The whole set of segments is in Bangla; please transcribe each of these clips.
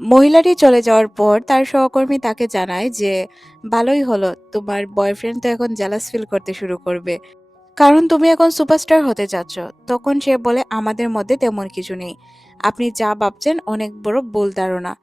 মহিলাটি চলে যাওয়ার পর তার সহকর্মী তাকে জানায় যে, ভালোই হলো, তোমার বয়ফ্রেন্ড তো এখন জেলাস ফিল করতে শুরু করবে। কারণ তুমি এখন সুপারস্টার হতে যাচ্ছ। তখন সে বলে, আমাদের মধ্যে তেমন কিছু নেই। আপনি যা ভাবছেন অনেক বড় ভুল ধারণা।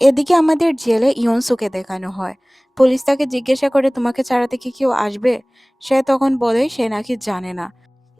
এদিকে আমাদের জেলে ইয়নসুকে দেখানো হয়। পুলিশ তাকে জিজ্ঞাসা করে, তোমাকে ছাড়াতে কি কেউ আসবে? সে তখন বলে, সে নাকি জানে না।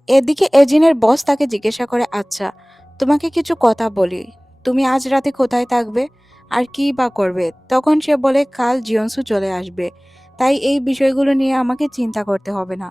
এদিকে এজিনের বস তাকে জিজ্ঞাসা করে আচ্ছা তোমাকে কিছু কথা বলি। তুমি আজ রাতে কোথায় থাকবে? আর কি বা করবে? তখন সে বলে, কাল জিয়নসু চলে আসবে। তাই এই বিষয়গুলো নিয়ে আমাকে চিন্তা করতে হবে না।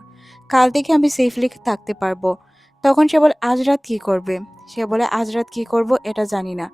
কাল থেকে আমি সেফলি থাকতে পারব। তখন সে বলে, আজ রাত কী করবে? সে বলে, আজ রাত কি করব এটা জানি না।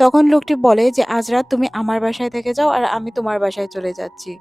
তখন লোকটি বলে যে, আজ রাত তুমি আমার বাসায় থেকে যাও আর আমি তোমার বাসায় চলে যাচ্ছি।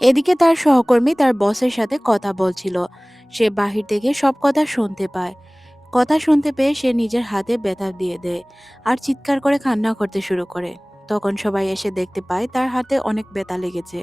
এদিকে তার সহকর্মী তার বসের সাথে কথা বলছিল। সে বাহির থেকে সব কথা শুনতে পায়। কথা শুনতে পেয়ে সে নিজের হাতে ব্যথা দিয়ে দেয় আর চিৎকার করে কান্না করতে শুরু করে। তখন সবাই এসে দেখতে পায় তার হাতে অনেক ব্যথা লেগেছে।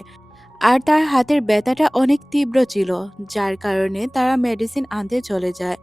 আর তার হাতের ব্যথাটা অনেক তীব্র ছিল, যার কারণে তারা মেডিসিন আনতে চলে যায়।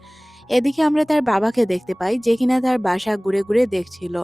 এদিকে আমরা তার বাবাকে দেখতে পাই, যে কিনা তার বাসা ঘুরে ঘুরে দেখছিল।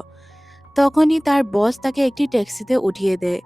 তখনই তার বস তাকে একটি ট্যাক্সিতে উঠিয়ে দেয়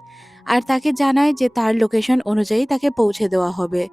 আর তাকে জানায় যে তার লোকেশন অনুযায়ী তাকে পৌঁছে দেওয়া হবে।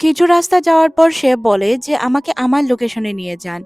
কিছু রাস্তা যাওয়ার পর সে বলে যে, আমাকে আমার লোকেশনে নিয়ে যান।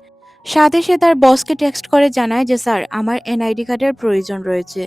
সাথে সে তার বসকে টেক্সট করে জানায় যে, স্যার, আমার এনআইডি কার্ডের প্রয়োজন রয়েছে।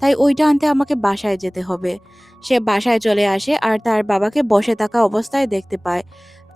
তাই ওইটা আনতে আমাকে বাসায় যেতে হবে। সে বাসায় চলে আসে আর তার বাবাকে বসে থাকা অবস্থায় দেখতে পায়।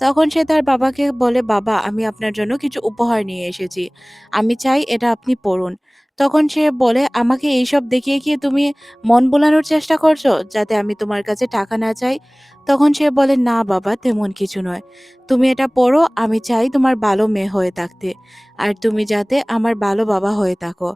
তখন সে তার বাবাকে বলে, বাবা, আমি আপনার জন্য কিছু উপহার নিয়ে এসেছি। আমি চাই এটা আপনি পড়ুন। তখন সে বলে, আমাকে এইসব দেখিয়ে কি তুমি মন বোলানোর চেষ্টা করছ, যাতে আমি তোমার কাছে টাকা না চাই? তখন সে বলে, না বাবা, তেমন কিছু নয়। তুমি এটা পড়ো, আমি চাই তোমার ভালো মেয়ে হয়ে থাকতে। আর তুমি যাতে আমার ভালো বাবা হয়ে থাকো।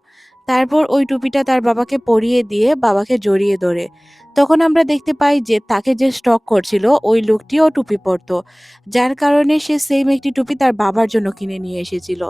তারপর ওই টুপিটা তার বাবাকে পরিয়ে দিয়ে বাবাকে জড়িয়ে ধরে। তখন আমরা দেখতে পাই যে তাকে যে স্টক করছিল, ওই লোকটিও টুপি পরতো। যার কারণে সে সেম একটি টুপি তার বাবার জন্য কিনে নিয়ে এসেছিল,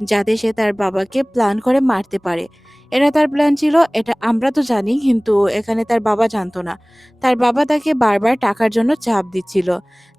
যাতে সে তার বাবাকে প্ল্যান করে মারতে পারে। এটা তার প্ল্যান ছিল, এটা আমরা তো জানি, কিন্তু এখানে তার বাবা জানতো না। তার বাবা তাকে বারবার টাকার জন্য চাপ দিচ্ছিল।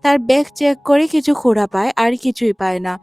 তার ব্যাগ চেক করে কিছু খোঁড়া পায়, আর কিছুই পায় না।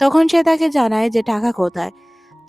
তখন সে তাকে জানায় যে টাকা কোথায়।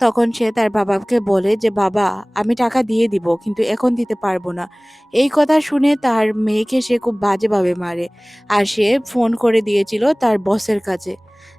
তখন সে তার বাবাকে বলে যে, বাবা, আমি টাকা দিয়ে দিব, কিন্তু এখন দিতে পারব না। এই কথা শুনে তার মেয়েকে সে খুব বাজেভাবে মারে আর সে ফোন করে দিয়েছিল তার বসের কাছে,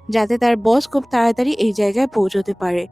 যাতে তার বস খুব তাড়াতাড়ি এই জায়গায় পৌঁছতে পারে।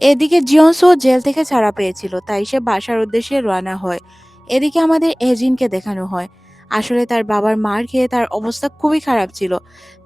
এদিকে জিয়নসো জেল থেকে ছাড়া পেয়েছিল, তাই সে বাসার উদ্দেশ্যে রওনা হয়। এদিকে আমাদের এজিনকে দেখানো হয়। আসলে তার বাবার মার খেয়ে তার অবস্থা খুবই খারাপ ছিল।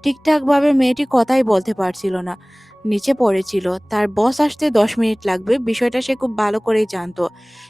ঠিকঠাকভাবে মেয়েটি কথাই বলতে পারছিল না। নিচে পড়েছিল। তার বস আসতে দশ মিনিট লাগবে। বিষয়টা সে খুব ভালো করেই জানতো।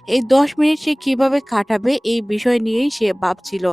এই দশ মিনিট সে কীভাবে কাটাবে এই বিষয় নিয়েই সে ভাবছিল।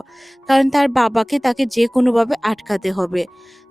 কারণ তার বাবাকে তাকে যে কোনোভাবে আটকাতে হবে।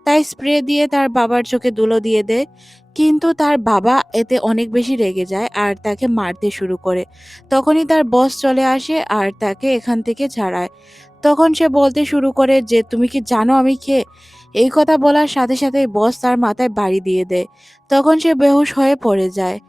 তাই স্প্রে দিয়ে তার বাবার চোখে ধুলো দিয়ে দেয়। কিন্তু তার বাবা এতে অনেক বেশি রেগে যায় আর তাকে মারতে শুরু করে। তখনই তার বস চলে আসে আর তাকে এখান থেকে ছাড়ায়। তখন সে বলতে শুরু করে যে, তুমি কি জানো আমি কে? এই কথা বলার সাথে সাথে বস তার মাথায় বাড়ি দিয়ে দেয়। তখন সে বেহুশ হয়ে পড়ে যায়।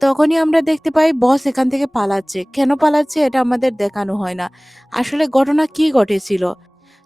তখনই আমরা দেখতে পাই বস এখান থেকে পালাচ্ছে। কেন পালাচ্ছে এটা আমাদের দেখানো হয় না। আসলে ঘটনা কি ঘটেছিল?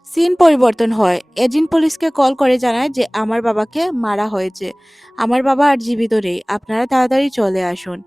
সিন পরিবর্তন হয়। এজেন্ট পুলিশকে কল করে জানায় যে আমার বাবাকে মারা হয়েছে। আমার বাবা আর জীবিত নেই। আপনারা তাড়াতাড়ি চলে আসুন।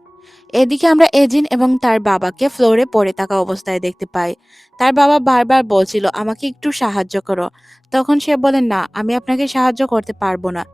এদিকে আমরা এজিন এবং তার বাবাকে ফ্লোরে পড়ে থাকা অবস্থায় দেখতে পাই। তার বাবা বারবার বলছিল, আমাকে একটু সাহায্য করো। তখন সে বলে, না, আমি আপনাকে সাহায্য করতে পারব না।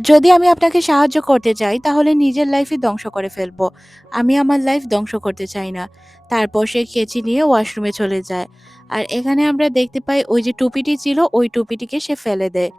যদি আমি আপনাকে সাহায্য করতে চাই, তাহলে নিজের লাইফই ধ্বংস করে ফেলব। আমি আমার লাইফ ধ্বংস করতে চাই না। তারপর সে কেচি নিয়ে ওয়াশরুমে চলে যায়। আর এখানে আমরা দেখতে পাই, ওই যে টুপিটি ছিল, ওই টুপিটিকে সে ফেলে দেয়।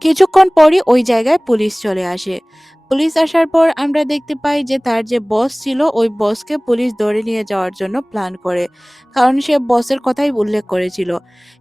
কিছুক্ষণ পরই ওই জায়গায় পুলিশ চলে আসে। পুলিশ আসার পর আমরা দেখতে পাই যে তার যে বস ছিল, ওই বসকে পুলিশ ধরে নিয়ে যাওয়ার জন্য প্ল্যান করে। কারণ সে বসের কথাই উল্লেখ করেছিল।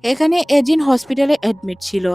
এখানে এজিন হসপিটালে অ্যাডমিট ছিল।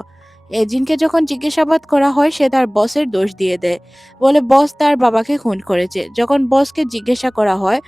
এজিনকে যখন জিজ্ঞাসাবাদ করা হয়, সে তার বসের দোষ দিয়ে দেয়। বলে, বস তার বাবাকে খুন করেছে। যখন বসকে জিজ্ঞাসা করা হয়,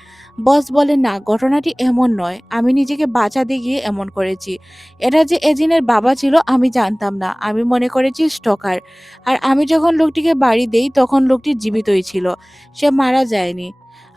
বস বলে, না, ঘটনাটি এমন নয়। আমি নিজেকে বাঁচাতে গিয়ে এমন করেছি। এটা যে এজিনের বাবা ছিল, আমি জানতাম না। আমি মনে করেছি স্টকার। আর আমি যখন লোকটিকে বাড়ি দেই, তখন লোকটি জীবিতই ছিল। সে মারা যায়নি।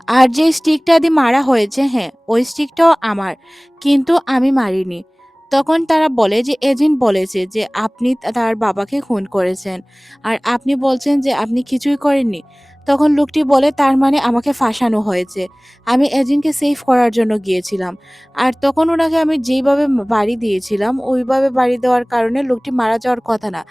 আর যে স্টিকটা দিয়ে মারা হয়েছে হ্যাঁ ওই স্টিকটাও আমার। কিন্তু আমি মারিনি। তখন তারা বলে যে এজেন্ট বলেছে যে, আপনি তার বাবাকে খুন করেছেন। আর আপনি বলছেন যে, আপনি কিছুই করেননি। তখন লোকটি বলে, তার মানে আমাকে ফাঁসানো হয়েছে। আমি এজেন্টকে সেভ করার জন্য গিয়েছিলাম। আর তখন ওনাকে আমি যেইভাবে বাড়ি দিয়েছিলাম, ওইভাবে বাড়ি দেওয়ার কারণে লোকটি মারা যাওয়ার কথা না।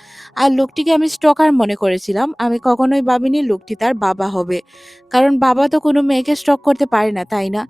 আর লোকটিকে আমি স্টকার মনে করেছিলাম। আমি কখনোই ভাবিনি লোকটি তার বাবা হবে। কারণ বাবা তো কোনো মেয়েকে স্টক করতে পারে না, তাই না?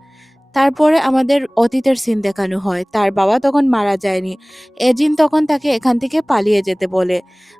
তারপরে আমাদের অতীতের সিন দেখানো হয়। তার বাবা তখন মারা যায়নি। এজিন তখন তাকে এখান থেকে পালিয়ে যেতে বলে।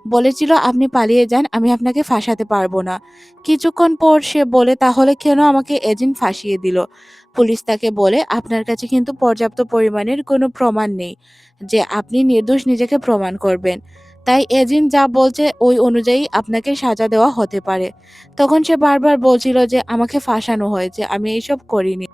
বলেছিল, আপনি পালিয়ে যান, আমি আপনাকে ফাঁসাতে পারব না। কিছুক্ষণ পর সে বলে, তাহলে কেন আমাকে এজিন ফাঁসিয়ে দিল? পুলিশ তাকে বলে, আপনার কাছে কিন্তু পর্যাপ্ত পরিমাণের কোনো প্রমাণ নেই যে আপনি নির্দোষ নিজেকে প্রমাণ করবেন। তাই এজিন যা বলছে, ওই অনুযায়ী আপনাকে সাজা দেওয়া হতে পারে। তখন সে বারবার বলছিল যে, আমাকে ফাঁসানো হয়েছে, আমি এইসব করিনি।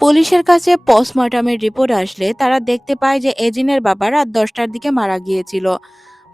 পুলিশের কাছে পোস্টমর্টমের রিপোর্ট আসলে তারা দেখতে পায় যে এজিনের বাবা রাত দশটার দিকে মারা গিয়েছিল।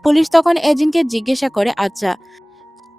পুলিশ তখন এজিনকে জিজ্ঞাসা করে আচ্ছা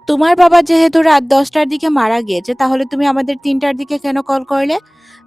তোমার বাবা যেহেতু রাত দশটার দিকে মারা গিয়েছে, তাহলে তুমি আমাদের তিনটার দিকে কেন কল করলে?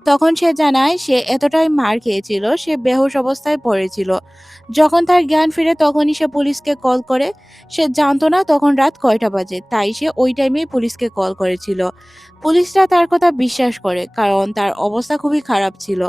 তখন সে জানায়, সে এতটাই মার খেয়েছিল, সে বেহুশ অবস্থায় পড়েছিল। যখন তার জ্ঞান ফিরে তখনই সে পুলিশকে কল করে। সে জানতো না তখন রাত কয়টা বাজে, তাই সে ওই টাইমেই পুলিশকে কল করেছিল। পুলিশরা তার কথা বিশ্বাস করে, কারণ তার অবস্থা খুবই খারাপ ছিল।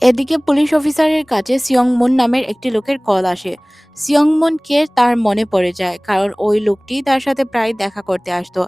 এদিকে পুলিশ অফিসারের কাছে সিয়ংমুন নামের একটি লোকের কল আসে। সিয়ংমুনকে তার মনে পড়ে যায়, কারণ ওই লোকটি তার সাথে প্রায় দেখা করতে আসতো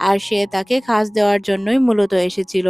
আর সে তাকে খাস দেওয়ার জন্যই মূলত এসেছিল।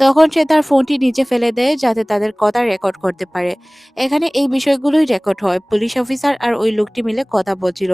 তখন সে তার ফোনটি নিচে ফেলে দেয় যাতে তাদের কথা রেকর্ড করতে পারে। এখানে এই বিষয়গুলোই রেকর্ড হয়। পুলিশ অফিসার আর ওই লোকটি মিলে কথা বলছিল।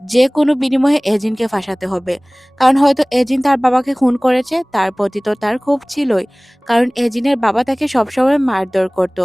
যে কোনো বিনিময়ে এজিনকে ফাঁসাতে হবে। কারণ হয়তো এজিন তার বাবাকে খুন করেছে, তার প্রতি তো তার খুব ছিলই। কারণ এজিনের বাবা তাকে সবসময় মারধর করত।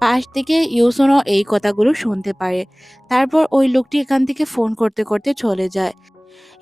পাশ থেকে ইউসুনও এই কথাগুলো শুনতে পারে। তারপর ওই লোকটি এখান থেকে ফোন করতে করতে চলে যায়।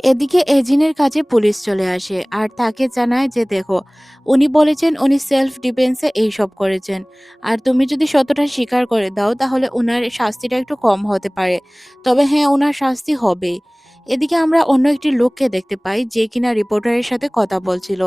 এদিকে এজিনের কাছে পুলিশ চলে আসে আর তাকে জানায় যে, দেখো, উনি বলেছেন উনি সেলফ ডিফেন্সে এইসব করেছেন। আর তুমি যদি সতটা স্বীকার করে দাও, তাহলে ওনার শাস্তিটা একটু কম হতে পারে। তবে হ্যাঁ ওনার শাস্তি হবেই। এদিকে আমরা অন্য একটি লোককে দেখতে পাই যে কিনা রিপোর্টারের সাথে কথা বলছিল,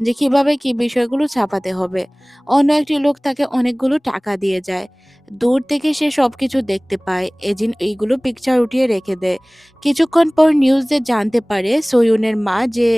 যে কীভাবে কি বিষয়গুলো ছাপাতে হবে। অন্য একটি লোক তাকে অনেকগুলো টাকা দিয়ে যায়। দূর থেকে সে সবকিছু দেখতে পায়। এজিন এইগুলো পিকচার উঠিয়ে রেখে দেয়। কিছুক্ষণ পর নিউজে জানতে পারে সয়ুনের মা যে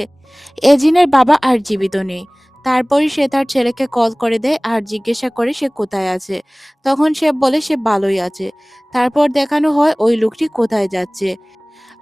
এজিনের বাবা আর জীবিত নেই। তারপরই সে তার ছেলেকে কল করে দেয় আর জিজ্ঞাসা করে সে কোথায় আছে। তখন সে বলে সে ভালোই আছে। তারপর দেখানো হয় ওই লোকটি কোথায় যাচ্ছে।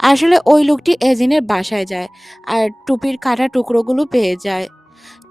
আসলে ওই লোকটি এজিনের বাসায় যায় আর টুপির কাটা টুকরোগুলো পেয়ে যায়।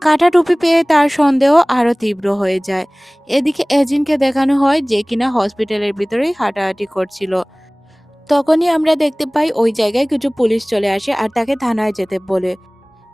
কাটা টুপি পেয়ে তার সন্দেহ আরও তীব্র হয়ে যায়। এদিকে এজিনকে দেখানো হয় যে কিনা হসপিটালের ভিতরেই হাঁটাহাঁটি করছিল। তখনই আমরা দেখতে পাই ওই জায়গায় কিছু পুলিশ চলে আসে আর তাকে থানায় যেতে বলে।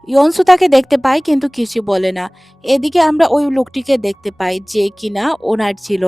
ইয়নসু তাকে দেখতে পায় কিন্তু কিছু বলে না। এদিকে আমরা ওই লোকটিকে দেখতে পাই যে কিনা ওনার ছিল।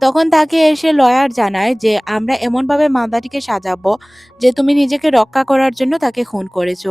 তখন তাকে এসে লয়ার জানায় যে, আমরা এমনভাবে মামলাটিকে সাজাবো যে তুমি নিজেকে রক্ষা করার জন্য তাকে খুন করেছ।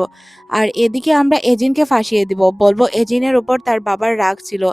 আর এদিকে আমরা এজিনকে ফাঁসিয়ে দিব। বলব, এজিনের উপর তার বাবার রাগ ছিল।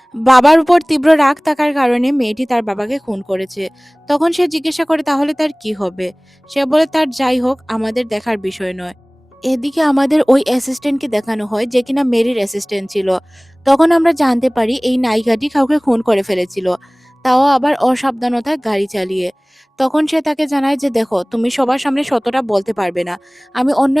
বাবার উপর তীব্র রাগ থাকার কারণে মেয়েটি তার বাবাকে খুন করেছে। তখন সে জিজ্ঞাসা করে, তাহলে তার কি হবে? সে বলে, তার যাই হোক, আমাদের দেখার বিষয় নয়। এদিকে আমাদের ওই অ্যাসিস্ট্যান্টকে দেখানো হয় যে কিনা মেরির অ্যাসিস্ট্যান্ট ছিল। তখন আমরা জানতে পারি এই নায়িকাটি কাউকে খুন করে ফেলেছিল। তাও আবার অসাবধানতায় গাড়ি চালিয়ে। তখন সে তাকে জানায় যে দেখো, তুমি সবার সামনে সতটা বলতে পারবে না। আমি অন্য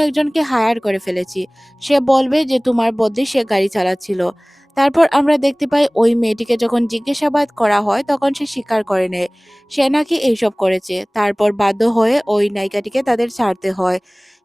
একজনকে হায়ার করে ফেলেছি। সে বলবে যে তোমার বদলে সে গাড়ি চালাচ্ছিল। তারপর আমরা দেখতে পাই ওই মেয়েটিকে যখন জিজ্ঞাসাবাদ করা হয়, তখন সে স্বীকার করে নেয়। সে নাকি এইসব করেছে। তারপর বাধ্য হয়ে ওই নায়িকাটিকে তাদের ছাড়তে হয়।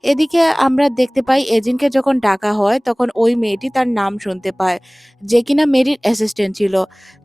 এদিকে আমরা দেখতে পাই এজিনকে যখন ডাকা হয়, তখন ওই মেয়েটি তার নাম শুনতে পায়, যে কিনা মেরির অ্যাসিস্ট্যান্ট ছিল।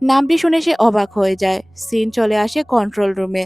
নামটি শুনে সে অবাক হয়ে যায়। সিন চলে আসে কন্ট্রোল রুমে,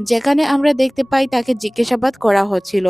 যেখানে আমরা দেখতে পাই তাকে জিজ্ঞাসাবাদ করা হচ্ছিল।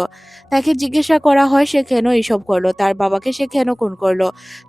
তাকে জিজ্ঞাসা করা হয়, সে কেন এইসব করল? তার বাবাকে সে কেন খুন করল?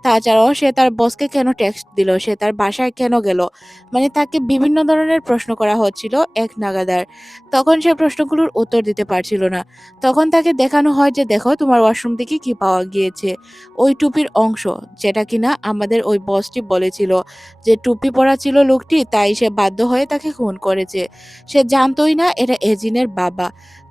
তাছাড়াও সে তার বসকে কেন টেক্সট দিল? সে তার বাসায় কেন গেল? মানে তাকে বিভিন্ন ধরনের প্রশ্ন করা হচ্ছিল এক নাগাদার। তখন সে প্রশ্নগুলোর উত্তর দিতে পারছিল না। তখন তাকে দেখানো হয় যে, দেখো, তোমার ওয়াশরুম থেকে কি পাওয়া গিয়েছে? ওই টুপির অংশ, যেটা কিনা আমাদের ওই বসটি বলেছিল যে, টুপি পরা ছিল লোকটি, তাই সে বাধ্য হয়ে তাকে খুন করেছে। সে জানতোই না এটা এজিনের বাবা।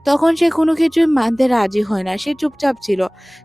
তখন সে কোনো কিছুই মানতে রাজি হয় না। সে চুপচাপ ছিল।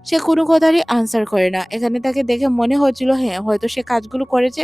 সে কোনো কথারই আনসার করে না। এখানে তাকে দেখে মনে হচ্ছিল হ্যাঁ হয়তো সে কাজগুলো করেছে,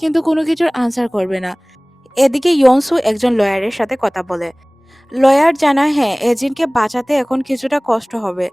কিন্তু কোনো কিছুর আনসার করবে না। এদিকে ইয়ংসু একজন লয়ারের সাথে কথা বলে। লয়ার জানায় হ্যাঁ এজিনকে বাঁচাতে এখন কিছুটা কষ্ট হবে।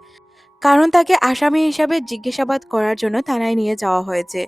কারণ তাকে আসামি হিসাবে জিজ্ঞাসাবাদ করার জন্য থানায় নিয়ে যাওয়া হয়েছে।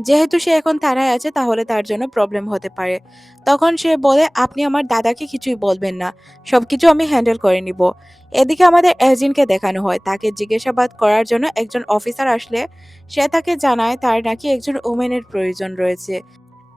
যেহেতু সে এখন থানায় আছে, তাহলে তার জন্য প্রবলেম হতে পারে। তখন সে বলে, আপনি আমার দাদাকে কিছুই বলবেন না। সব কিছু আমি হ্যান্ডেল করে নিব। এদিকে আমাদের এজেন্টকে দেখানো হয়। তাকে জিজ্ঞাসাবাদ করার জন্য একজন অফিসার আসলে সে তাকে জানায় তার নাকি একজন ওমেনের প্রয়োজন রয়েছে।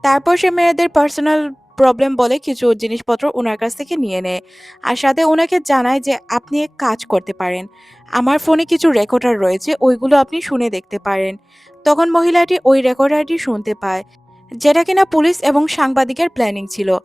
তারপর সে মেয়েদের পার্সোনাল প্রবলেম বলে কিছু জিনিসপত্র ওনার কাছ থেকে নিয়ে নেয়। আর সাথে ওনাকে জানায় যে, আপনি এক কাজ করতে পারেন। আমার ফোনে কিছু রেকর্ডার রয়েছে, ওইগুলো আপনি শুনে দেখতে পারেন। তখন মহিলাটি ওই রেকর্ডারটি শুনতে পায়, যেটা কিনা পুলিশ এবং সাংবাদিকের প্ল্যানিং ছিল।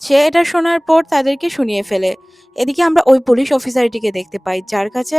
সে এটা শোনার পর তাদেরকে শুনিয়ে ফেলে। এদিকে আমরা ওই পুলিশ অফিসারটিকে দেখতে পাই, যার কাছে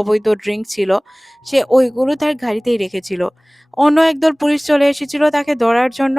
অবৈধ ড্রিঙ্ক ছিল। সে ওইগুলো তার গাড়িতেই রেখেছিল। অন্য একদল পুলিশ চলে এসেছিল তাকে ধরার জন্য,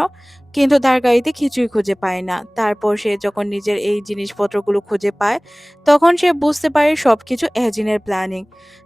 কিন্তু তার গাড়িতে কিছুই খুঁজে পায় না। তারপর সে যখন নিজের এই জিনিসপত্রগুলো খুঁজে পায়, তখন সে বুঝতে পারে সব কিছু এজিনের প্ল্যানিং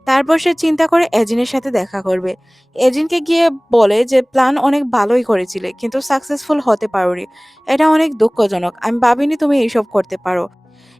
তারপর সে চিন্তা করে এজিনের সাথে দেখা করবে। এজিনকে গিয়ে বলে যে প্ল্যান অনেক ভালোই করেছিলে, কিন্তু সাকসেসফুল হতে পারোনি। এটা অনেক দুঃখজনক। আমি ভাবিনি তুমি এইসব করতে পারো।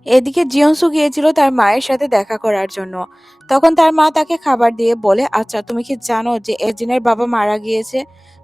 এদিকে জিয়নসু গিয়েছিল তার মায়ের সাথে দেখা করার জন্য। তখন তার মা তাকে খাবার দিয়ে বলে আচ্ছা তুমি কি জানো যে এজিনের বাবা মারা গিয়েছে?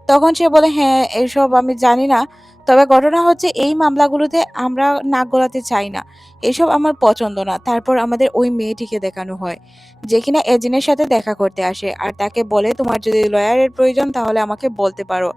তখন সে বলে হ্যাঁ এসব আমি জানি না। তবে ঘটনা হচ্ছে, এই মামলাগুলোতে আমরা নাক গলাতে চাই না। এসব আমার পছন্দ না। তারপর আমাদের ওই মেয়েটিকে দেখানো হয়, যে কিনা এজিনের সাথে দেখা করতে আসে। আর তাকে বলে, তোমার যদি লয়ারের প্রয়োজন, তাহলে আমাকে বলতে পারো।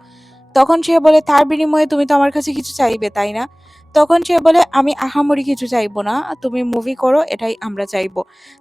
তখন সে বলে, তার বিনিময়ে তুমি তো আমার কাছে কিছু চাইবে, তাই না? তখন সে বলে, আমি আহামরি কিছু চাইব না, তুমি মুভি করো, এটাই আমরা চাইব।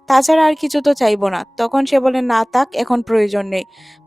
তাছাড়া আর কিছু তো চাইব না। তখন সে বলে, না তাক এখন প্রয়োজন নেই।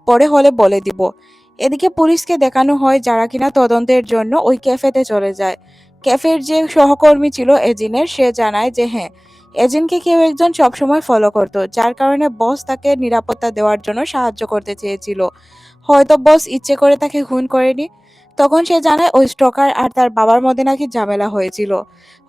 পরে হলে বলে দিব। এদিকে পুলিশকে দেখানো হয় যারা কিনা তদন্তের জন্য ওই ক্যাফেতে চলে যায়। ক্যাফের যে সহকর্মী ছিল এজিনের, সে জানায় যে হ্যাঁ এজিনকে কেউ একজন সবসময় ফলো করতো, যার কারণে বস তাকে নিরাপত্তা দেওয়ার জন্য সাহায্য করতে চেয়েছিল। হয়তো বস ইচ্ছে করে তাকে খুন করেনি তখন সে জানায় ওই স্টকার আর তার বাবার মধ্যে নাকি ঝামেলা হয়েছিল।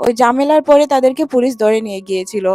ওই ঝামেলার পরে তাদেরকে পুলিশ ধরে নিয়ে গিয়েছিল।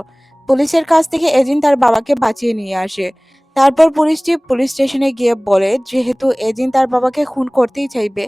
পুলিশের কাছ থেকে এজিন তার বাবাকে বাঁচিয়ে নিয়ে আসে। তারপর পুলিশটি পুলিশ স্টেশনে গিয়ে বলে, যেহেতু এজিন তার বাবাকে খুন করতেই চাইবে,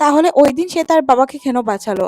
তাহলে ওই দিন সে তার বাবাকে কেন বাঁচালো?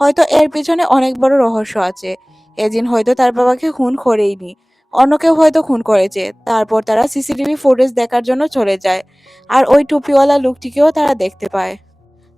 হয়তো এর পিছনে অনেক বড় রহস্য আছে। এজিন হয়তো তার বাবাকে খুন করেইনি। অন্য কেউ হয়তো খুন করেছে। তারপর তারা সিসিটিভি ফুটেজ দেখার জন্য চলে যায়। আর ওই টুপিওয়ালা লোকটিকেও তারা দেখতে পায়।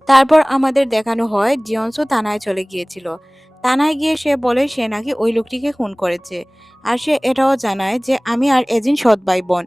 তারপর আমাদের দেখানো হয় জিয়নসু থানায় চলে গিয়েছিল। থানায় গিয়ে সে বলে, সে নাকি ওই লোকটিকে খুন করেছে। আর সে এটাও জানায় যে, আমি আর এজিন সৎ ভাই বোন।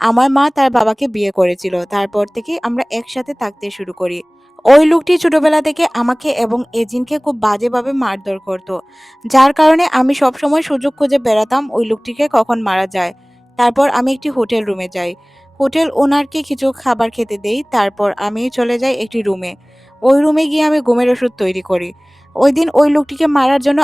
আমার মা তার বাবাকে বিয়ে করেছিল। তারপর থেকে আমরা একসাথে থাকতে শুরু করি। ওই লোকটি ছোটবেলা থেকে আমাকে এবং এজিনকে খুব বাজেভাবে মারধর করত। যার কারণে আমি সবসময় সুযোগ খুঁজে বেড়াতাম ওই লোকটিকে কখন মারা যায়। তারপর আমি একটি হোটেল রুমে যাই। হোটেল ওনারকে কিছু খাবার খেতে দেই। তারপর আমি চলে যাই একটি রুমে। ওই রুমে গিয়ে আমি ঘুমের ওষুধ তৈরি করি। ওই দিন ওই লোকটিকে মারার জন্য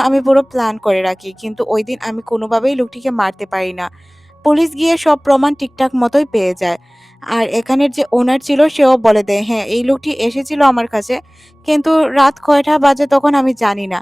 আমি পুরো প্ল্যান করে রাখি, কিন্তু ওই দিন আমি কোনোভাবেই লোকটিকে মারতে পারি না। পুলিশ গিয়ে সব প্রমাণ ঠিকঠাক মতোই পেয়ে যায়। আর এখানের যে ওনার ছিল, সেও বলে দেয় হ্যাঁ এই লোকটি এসেছিল আমার কাছে, কিন্তু রাত কয়টা বাজে তখন আমি জানি না,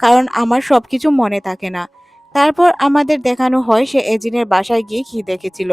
কারণ আমার সব কিছু মনে থাকে না। তারপর আমাদের দেখানো হয়, সে এজিনের বাসায় গিয়ে কি দেখেছিল।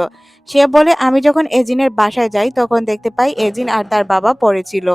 সে বলে, আমি যখন এজিনের বাসায় যাই, তখন দেখতে পাই এজিন আর তার বাবা পড়েছিল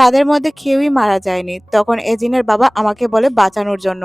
তাদের মধ্যে কেউই মারা যায়নি। তখন এজিনের বাবা আমাকে বলে বাঁচানোর জন্য।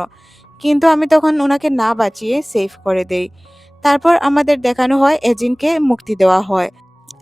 কিন্তু আমি তখন ওনাকে না বাঁচিয়ে সেভ করে দেই। তারপর আমাদের দেখানো হয় এজিনকে মুক্তি দেওয়া হয়।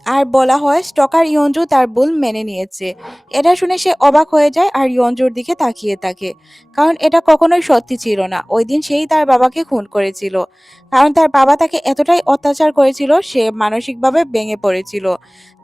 আর বলা হয় স্টকার ইয়ঞ্জু তার ভুল মেনে নিয়েছে। এটা শুনে সে অবাক হয়ে যায় আর ইয়ঞ্জুর দিকে তাকিয়ে থাকে। কারণ এটা কখনোই সত্যি ছিল না। ওই দিন সেই তার বাবাকে খুন করেছিল। কারণ তার বাবা তাকে এতটাই অত্যাচার করেছিল, সে মানসিকভাবে ভেঙে পড়েছিল।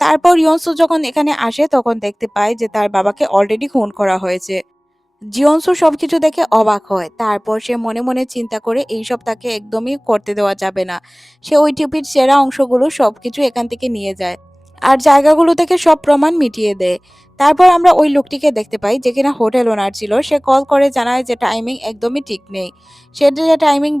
তারপর ইয়নসু যখন এখানে আসে, তখন দেখতে পায় যে তার বাবাকে অলরেডি খুন করা হয়েছে। জিয়নসু সবকিছু দেখে অবাক হয়। তারপর সে মনে মনে চিন্তা করে, এইসব তাকে একদমই করতে দেওয়া যাবে না। সে ওই টিপির সেরা অংশগুলো সবকিছু এখান থেকে নিয়ে যায়। আর জায়গাগুলো থেকে সব প্রমাণ মিটিয়ে দেয়। তারপর আমরা ওই লোকটিকে দেখতে পাই যে কিনা হোটেল ওনার ছিল। সে কল করে জানায় যে টাইমিং একদমই ঠিক নেই। সে যে টাইমিং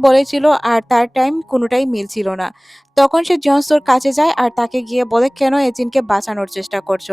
বলেছিল আর তার টাইম কোনোটাই মিলছিল না। তখন সে জিয়নসুর কাছে যায় আর তাকে গিয়ে বলে, কেন এজিনকে বাঁচানোর চেষ্টা করছ?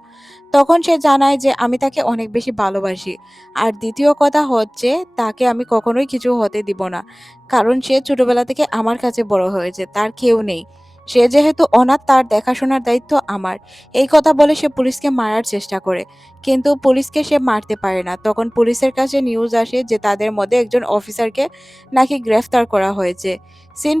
তখন সে জানায় যে, আমি তাকে অনেক বেশি ভালোবাসি। আর দ্বিতীয় কথা হচ্ছে, তাকে আমি কখনোই কিছু হতে দিব না। কারণ সে ছোটবেলা থেকে আমার কাছে বড় হয়েছে, তার কেউ নেই। সে যেহেতু অনাথ, তার দেখাশোনার দায়িত্ব আমার। এই কথা বলে সে পুলিশকে মারার চেষ্টা করে। কিন্তু পুলিশকে সে মারতে পারে না। তখন পুলিশের কাছে নিউজ আসে যে তাদের মধ্যে একজন অফিসারকে নাকি গ্রেফতার করা হয়েছে। সিন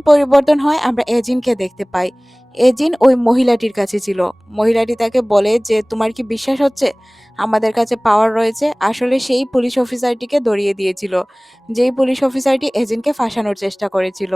পরিবর্তন হয়, আমরা এজিনকে দেখতে পাই। এজিন ওই মহিলাটির কাছে ছিল। মহিলাটি তাকে বলে যে, তোমার কি বিশ্বাস হচ্ছে? আমাদের কাছে পাওয়ার রয়েছে। আসলে সেই পুলিশ অফিসারটিকে ধরিয়ে দিয়েছিল। যেই পুলিশ অফিসারটি এজিনকে ফাঁসানোর চেষ্টা করেছিল।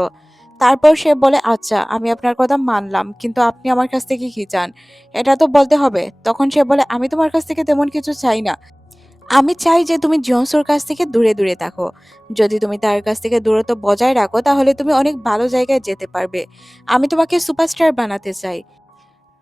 তারপর সে বলে আচ্ছা আমি আপনার কথা মানলাম, কিন্তু আপনি আমার কাছ থেকে কি চান? এটা তো বলতে হবে। তখন সে বলে, আমি তোমার কাছ থেকে তেমন কিছু চাই না। আমি চাই যে তুমি জনসোর কাছ থেকে দূরে দূরে থাকো। যদি তুমি তার কাছ থেকে দূরত্ব বজায় রাখো, তাহলে তুমি অনেক ভালো জায়গায় যেতে পারবে। আমি তোমাকে সুপারস্টার বানাতে চাই।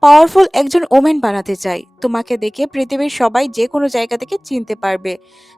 পাওয়ারফুল একজন ওমেন বানাতে চাই। তোমাকে দেখে পৃথিবীর সবাই যে কোনো জায়গা থেকে চিনতে পারবে।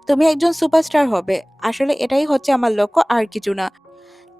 তুমি একজন সুপারস্টার হবে। আসলে এটাই হচ্ছে আমার লক্ষ্য, আর কিছু না।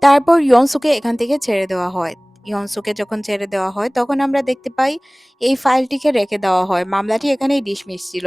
তারপর ইয়নসুকে এখান থেকে ছেড়ে দেওয়া হয়। ইয়নসুকে যখন ছেড়ে দেওয়া হয়, তখন আমরা দেখতে পাই এই ফাইলটিকে রেখে দেওয়া হয়। মামলাটি এখানেই ডিসমিস ছিল।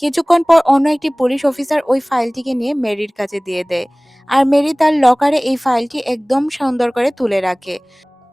কিছুক্ষণ পর অন্য একটি পুলিশ অফিসার ওই ফাইলটিকে নিয়ে মেরির কাছে দিয়ে দেয়। আর মেরি তার লকারে এই ফাইলটি একদম সুন্দর করে তুলে রাখে।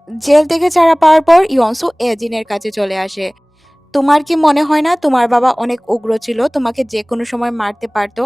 জেল থেকে ছাড়া পাওয়ার পর ইয়নসু এজিনের কাছে চলে আসে। তোমার কি মনে হয় না, তোমার বাবা অনেক উগ্র ছিল? তোমাকে যে কোনো সময় মারতে পারতো?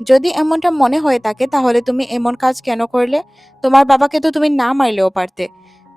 যদি এমনটা মনে হয়ে থাকে, তাহলে তুমি এমন কাজ কেন করলে? তোমার বাবাকে তো তুমি না মারলেও পারতে।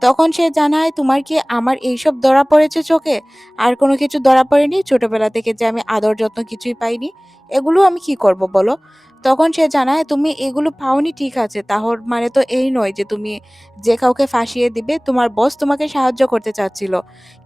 তখন সে জানায়, তোমার কি আমার এইসব ধরা পড়েছে চোখে? আর কোনো কিছু ধরা পড়েনি ছোটবেলা থেকে যে আমি আদর যত্ন কিছুই পাইনি? এগুলো আমি কি করব বলো? তখন সে জানায়, তুমি এগুলো পাওনি ঠিক আছে। তাহলে মানে তো এই নয় যে তুমি যে কাউকে ফাঁসিয়ে দিবে, তোমার বস তোমাকে সাহায্য করতে চাচ্ছিল।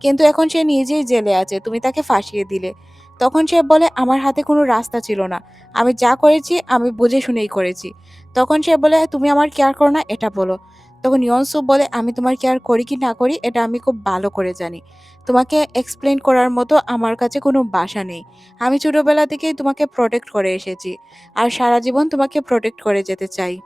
কিন্তু এখন সে নিজেই জেলে আছে, তুমি তাকে ফাঁসিয়ে দিলে। তখন সে বলে, আমার হাতে কোনো রাস্তা ছিল না। আমি যা করেছি, আমি বুঝে শুনেই করেছি। তখন সে বলে, তুমি আমার কেয়ার করো না, এটা বলো। তখন ইয়নসু বলে, আমি তোমার কেয়ার করি কি না করি, এটা আমি খুব ভালো করে জানি। তোমাকে এক্সপ্লেন করার মতো আমার কাছে কোনো বাসা নেই। আমি ছোটোবেলা থেকেই তোমাকে প্রোটেক্ট করে এসেছি। আর সারা জীবন তোমাকে প্রোটেক্ট করে যেতে চাই।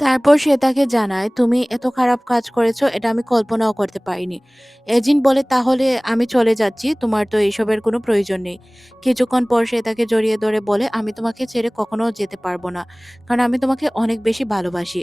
তারপর সে তাকে জানায়, তুমি এত খারাপ কাজ করেছ, এটা আমি কল্পনাও করতে পারিনি। এজিন বলে, তাহলে আমি চলে যাচ্ছি, তোমার তো এইসবের কোনো প্রয়োজন নেই। কিছুক্ষণ পর সে তাকে জড়িয়ে ধরে বলে, আমি তোমাকে ছেড়ে কখনো যেতে পারব না, কারণ আমি তোমাকে অনেক বেশি ভালোবাসি।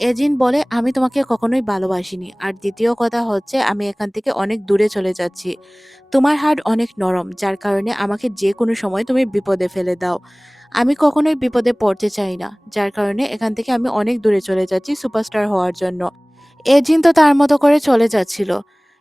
এজিন বলে, আমি তোমাকে কখনোই ভালোবাসিনি। আর দ্বিতীয় কথা হচ্ছে, আমি এখান থেকে অনেক দূরে চলে যাচ্ছি। তোমার হার্ট অনেক নরম, যার কারণে আমাকে যে কোনো সময় তুমি বিপদে ফেলে দাও। আমি কখনোই বিপদে পড়তে চাই না, যার কারণে এখান থেকে আমি অনেক দূরে চলে যাচ্ছি সুপারস্টার হওয়ার জন্য। এজিন তো তার মতো করে চলে যাচ্ছিল।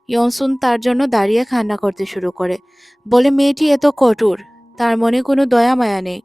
ইয়নসুন তার জন্য দাঁড়িয়ে কান্না করতে শুরু করে। বলে, মেয়েটি এত কঠোর, তার মনে কোনো দয়া মায়া নেই,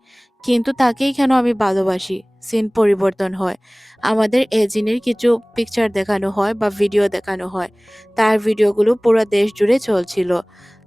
কিন্তু তাকেই কেন আমি ভালোবাসি? সিন পরিবর্তন হয়। আমাদের এজিনের কিছু পিকচার দেখানো হয় বা ভিডিও দেখানো হয়। তার ভিডিওগুলো পুরো দেশ জুড়ে চলছিল।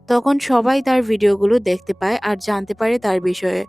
তখন সবাই তার ভিডিওগুলো দেখতে পায় আর জানতে পারে তার বিষয়ে।